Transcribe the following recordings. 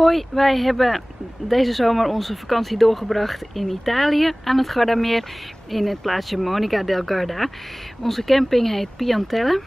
Hoi, wij hebben deze zomer onze vakantie doorgebracht in Italië aan het Gardameer in het plaatsje Monica del Garda. Onze camping heet Piantelle.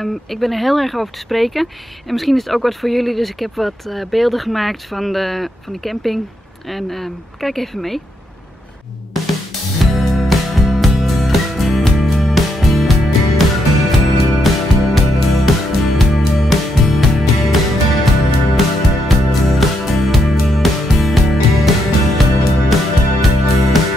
Um, ik ben er heel erg over te spreken en misschien is het ook wat voor jullie, dus ik heb wat uh, beelden gemaakt van de, van de camping en um, kijk even mee.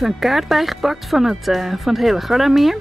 Even een kaart bijgepakt van het, uh, van het hele Gardameer.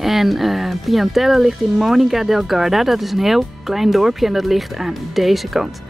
En uh, Piantella ligt in Monica del Garda. Dat is een heel klein dorpje en dat ligt aan deze kant.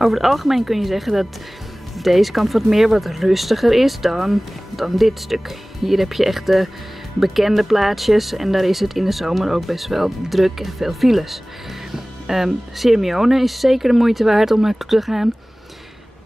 Over het algemeen kun je zeggen dat deze kant van het meer wat rustiger is dan, dan dit stuk. Hier heb je echt de bekende plaatsjes en daar is het in de zomer ook best wel druk en veel files. Um, Sirmione is zeker de moeite waard om naartoe te gaan.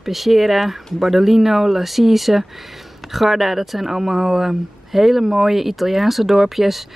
Peschiera, Bardolino, La Cise. Garda, dat zijn allemaal um, hele mooie Italiaanse dorpjes.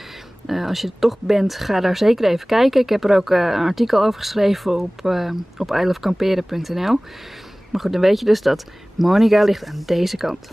Uh, als je er toch bent, ga daar zeker even kijken. Ik heb er ook uh, een artikel over geschreven op, uh, op. Maar goed, dan weet je dus dat Monica ligt aan deze kant.